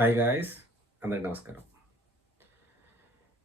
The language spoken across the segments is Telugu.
హాయ్ గాయస్ అందరికి నమస్కారం.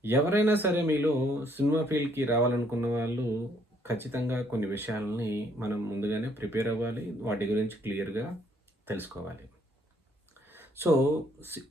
ఎవరైనా సరే మీలో సినిమా ఫీల్డ్కి రావాలనుకున్న వాళ్ళు ఖచ్చితంగా కొన్ని విషయాలని మనం ముందుగానే ప్రిపేర్ అవ్వాలి వాటి గురించి క్లియర్గా తెలుసుకోవాలి. సో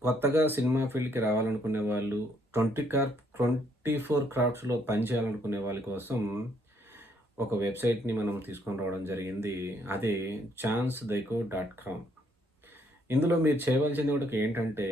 కొత్తగా సినిమా ఫీల్డ్కి రావాలనుకునే వాళ్ళు ట్వంటీ కార్ ట్వంటీ ఫోర్ క్రాఫ్ట్స్లో పనిచేయాలనుకునే వాళ్ళ కోసం ఒక వెబ్సైట్ని మనం తీసుకొని రావడం జరిగింది. అదే ఛాన్స్ దైకో డాట్ కామ్. ఇందులో మీరు చేయవలసింది కూడా ఏంటంటే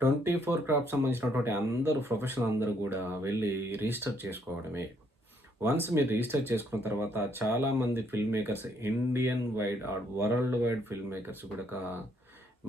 ట్వంటీ ఫోర్ క్రాప్ సంబంధించినటువంటి అందరూ ప్రొఫెషనల్ అందరూ కూడా వెళ్ళి రిజిస్టర్ చేసుకోవడమే. వన్స్ మీరు రిజిస్టర్ చేసుకున్న తర్వాత చాలామంది film makers Indian wide or world wide film makers కూడా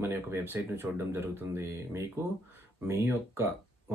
మన యొక్క వెబ్సైట్ని చూడడం జరుగుతుంది. మీకు మీ యొక్క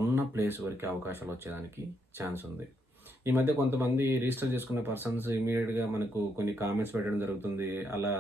ఉన్న ప్లేస్ వరకు అవకాశాలు వచ్చేదానికి ఛాన్స్ ఉంది. ఈ మధ్య కొంతమంది రిజిస్టర్ చేసుకున్న పర్సన్స్ ఇమీడియట్గా మనకు కొన్ని కామెంట్స్ పెట్టడం జరుగుతుంది. అలా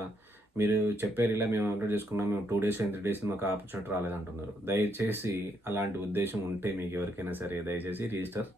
మీరు చెప్పారు ఇలా మేము అప్లోడ్ చేసుకున్నాం మేము టూ డేస్ త్రీ డేస్ మాకు ఆపర్చునిటీ రాలేదంటున్నారు. దయచేసి అలాంటి ఉద్దేశం ఉంటే మీకు ఎవరికైనా సరే దయచేసి రిజిస్టర్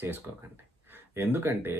చేసుకోకండి. ఎందుకంటే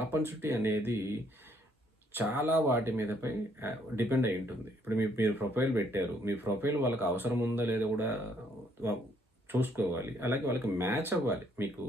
ఆపర్చునిటీ అనేది చాలా వాటి మీదపై డిపెండ్ అయి ఉంటుంది. ఇప్పుడు మీ మీరు ప్రొఫైల్ పెట్టారు మీ ప్రొఫైల్ వాళ్ళకి అవసరం ఉందా లేదా కూడా చూసుకోవాలి. అలాగే వాళ్ళకి మ్యాచ్ అవ్వాలి మీకు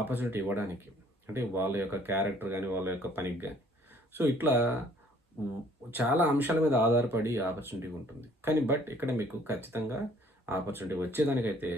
ఆపర్చునిటీ ఇవ్వడానికి. అంటే వాళ్ళ యొక్క క్యారెక్టర్ కానీ వాళ్ళ యొక్క పనికి కానీ సో ఇట్లా చాలా అంశాల మీద ఆధారపడి ఆపర్చునిటీ ఉంటుంది. కానీ బట్ ఇక్కడ మీకు ఖచ్చితంగా ఆపర్చునిటీ వచ్చేదానికైతే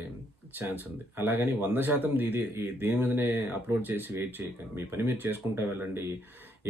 ఛాన్స్ ఉంది. అలాగని వంద శాతం ఇది ఈ దీని మీదనే అప్లోడ్ చేసి వెయిట్ చేయకండి మీ పని మీరు చేసుకుంటూ వెళ్ళండి.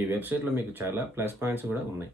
ఈ వెబ్సైట్లో మీకు చాలా ప్లస్ పాయింట్స్ కూడా ఉన్నాయి.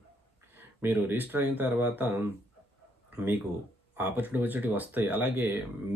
మీరు రిజిస్టర్ అయిన తర్వాత మీకు ఆపర్చునిటీ వచ్చేటి వస్తాయి. అలాగే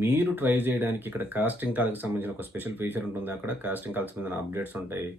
మీరు ట్రై చేయడానికి ఇక్కడ కాస్టింగ్ కాల్కి సంబంధించిన ఒక స్పెషల్ ఫీచర్ ఉంటుంది. అక్కడ కాస్టింగ్ కాల్కి సంబంధించిన అప్డేట్స్ ఉంటాయి.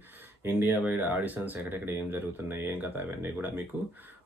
ఇండియా వైడ్ ఆడిషన్స్ ఎక్కడెక్కడ ఏం జరుగుతున్నాయి ఏం కథ అవన్నీ కూడా మీకు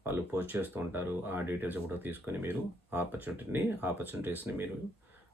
వాళ్ళు పోస్ట్ చేస్తూ ఉంటారు. ఆ డీటెయిల్స్ కూడా తీసుకొని మీరు ఆపర్చునిటీని ఆపర్చునిటీస్ని మీరు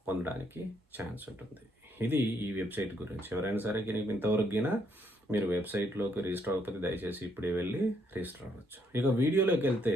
పొందడానికి ఛాన్స్ ఉంటుంది. ఇది ఈ వెబ్సైట్ గురించి. ఎవరైనా సరే దీనికి ఇంతవరకు అయినా మీరు వెబ్సైట్లోకి రిజిస్టర్ అవ్వకపోతే దయచేసి ఇప్పుడే వెళ్ళి రిజిస్టర్ అవ్వచ్చు ఇక వీడియోలోకి వెళ్తే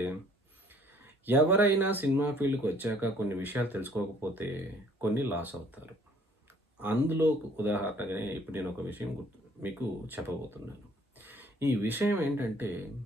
ఎవరైనా సినిమా ఫీల్డ్కి వచ్చాక కొన్ని విషయాలు తెలుసుకోకపోతే కొన్ని లాస్ అవుతారు. అందులో ఉదాహరణగానే ఇప్పుడు నేను ఒక విషయం గుర్తు మీకు చెప్పబోతున్నాను. ఈ విషయం ఏంటంటే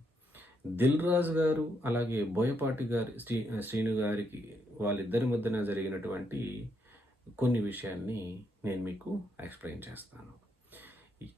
దిల్ రాజు గారు అలాగే బోయపాటి గారి శ్రీ శ్రీను గారికి వాళ్ళిద్దరి మధ్యన జరిగినటువంటి కొన్ని విషయాల్ని నేను మీకు ఎక్స్ప్లెయిన్ చేస్తాను.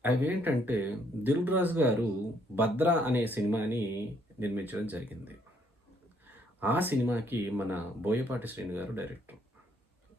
అవేంటంటే దిల్ రాజు గారు భద్ర అనే సినిమాని నిర్మించడం జరిగింది. ఆ సినిమాకి మన బోయపాటి శ్రీను గారు డైరెక్టర్.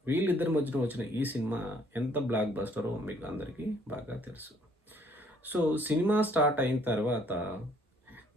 వీళ్ళిద్దరి మధ్యన వచ్చిన ఈ సినిమా ఎంత బ్లాక్ బస్టరో మీకు అందరికీ బాగా తెలుసు. సో సినిమా స్టార్ట్ అయిన తర్వాత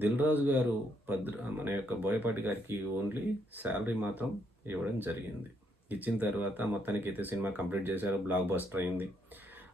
దిల్ రాజు గారు భద్ర మన యొక్క బోయపాటి గారికి ఓన్లీ శాలరీ మాత్రం ఇవ్వడం జరిగింది. ఇచ్చిన తర్వాత మొత్తానికి అయితే సినిమా కంప్లీట్ చేశారు బ్లాక్ బస్టర్ అయింది.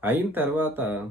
అయిన తర్వాత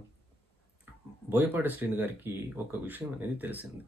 బోయపాటి శ్రీను గారికి ఒక విషయం అనేది తెలిసింది.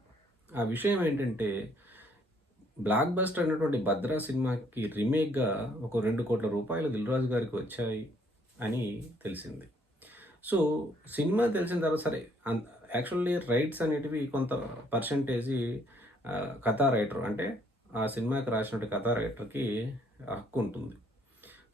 ఆ విషయం ఏంటంటే బ్లాక్ బస్టర్ అయినటువంటి భద్రా సినిమాకి రీమేక్గా ఒక రెండు కోట్ల రూపాయలు దిల్రాజు గారికి వచ్చాయి అని తెలిసింది. సో సినిమా తెలిసిన తర్వాత సరే యాక్చువల్లీ రైట్స్ అనేటివి కొంత పర్సంటేజీ కథా రైటర్ అంటే ఆ సినిమాకి రాసినటువంటి కథా రైటర్కి హక్కు ఉంటుంది.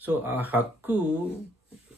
సో ఆ హక్కు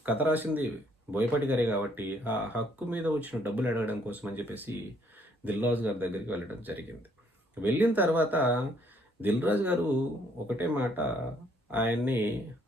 కథ రాసింది బోయపాటి గారే కాబట్టి ఆ హక్కు మీద వచ్చిన డబ్బులు అడగడం కోసం అని చెప్పేసి దిల్రాజు గారి దగ్గరికి వెళ్ళడం జరిగింది. వెళ్ళిన తర్వాత దిల్రాజు గారు ఒకటే మాట ఆయన్ని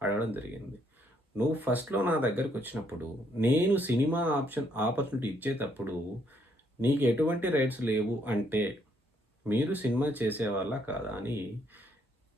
అడగడం జరిగింది. నువ్వు ఫస్ట్లో నా దగ్గరికి వచ్చినప్పుడు నేను సినిమా ఆప్షన్ ఆపర్చునిటీ ఇచ్చేటప్పుడు నీకు ఎటువంటి రైట్స్ లేవు అంటే మీరు సినిమా చేసేవాళ్ళ కాదా అని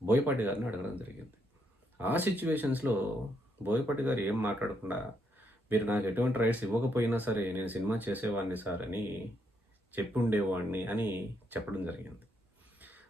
బోయపాటి గారిని అడగడం జరిగింది. ఆ సిచ్యువేషన్స్లో బోయపాటి గారు ఏం మాట్లాడకుండా మీరు నాకు ఎటువంటి రైట్స్ ఇవ్వకపోయినా సరే నేను సినిమా చేసేవాడిని సార్ అని చెప్పుండేవాడిని అని చెప్పడం జరిగింది.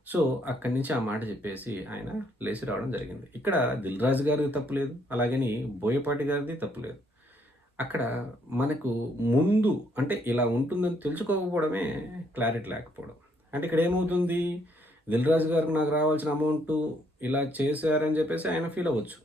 సో అక్కడి నుంచి ఆ మాట చెప్పేసి ఆయన లేచి రావడం జరిగింది. ఇక్కడ దిల్ రాజు గారిది తప్పులేదు అలాగని బోయపాటి గారిది తప్పులేదు అక్కడ మనకు ముందు అంటే ఇలా ఉంటుందని తెలుసుకోకపోవడమే క్లారిటీ లేకపోవడం. అంటే ఇక్కడ ఏమవుతుంది? దిల్ రాజు గారికి నాకు రావాల్సిన అమౌంట్ ఇలా చేశారని చెప్పేసి ఆయన ఫీల్ అవ్వచ్చు.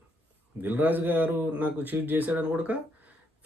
దిల్ రాజు గారు నాకు చీట్ చేశారని కూడా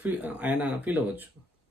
ఫీ ఆయన ఫీల్ అవ్వచ్చు.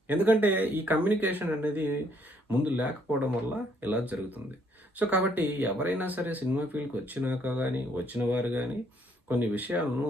ఎందుకంటే ఈ కమ్యూనికేషన్ అనేది ముందు లేకపోవడం వల్ల ఇలా జరుగుతుంది. సో కాబట్టి ఎవరైనా సరే సినిమా ఫీల్డ్కి వచ్చినాక కానీ వచ్చిన వారు కానీ కొన్ని విషయాలను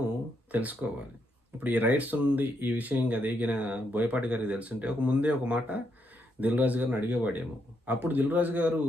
తెలుసుకోవాలి. ఇప్పుడు ఈ రైట్స్ ఉంది ఈ విషయం అడిగిన బోయపాటి గారికి తెలుసుంటే ఒక ముందే ఒక మాట దిల్ రాజు గారిని అడిగేవాడేమో. అప్పుడు దిల్ రాజు గారు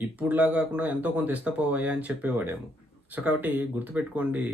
ఇప్పుడులా కాకుండా ఎంతో కొంత ఇస్తపోవాయా అని చెప్పేవాడేమో. సో కాబట్టి గుర్తుపెట్టుకోండి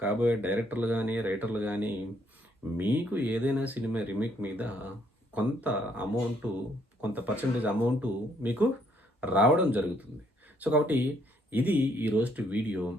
కాబోయే డైరెక్టర్లు కానీ రైటర్లు కానీ మీకు ఏదైనా సినిమా రిమేక్ మీద కొంత అమౌంట్ కొంత పర్సంటేజ్ అమౌంట్ మీకు రావడం జరుగుతుంది. సో కాబట్టి ఇది ఈరోజు వీడియో.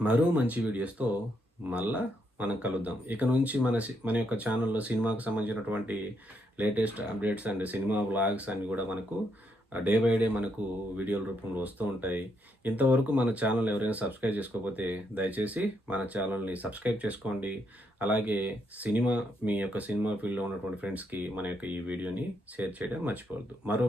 మరో మంచి వీడియోస్తో మళ్ళా మనం కలుద్దాం. ఇక నుంచి మన సి- మన యొక్క ఛానల్లో సినిమాకు సంబంధించినటువంటి latest updates and cinema vlogs అన్నీ కూడా మనకు డే బై డే మనకు వీడియోల రూపంలో వస్తూ ఉంటాయి. ఇంతవరకు మన ఛానల్ ఎవరైనా సబ్స్క్రైబ్ చేసుకోకపోతే దయచేసి మన ఛానల్ని సబ్స్క్రైబ్ చేసుకోండి. అలాగే సినిమా మీ యొక్క సినిమా ఫీల్డ్లో ఉన్నటువంటి ఫ్రెండ్స్కి మన యొక్క ఈ వీడియోని షేర్ చేయడం మర్చిపోవద్దు. మరో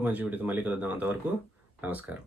మంచి వీడియోతో మళ్ళీ కలుద్దాం. అంతవరకు నమస్కారం.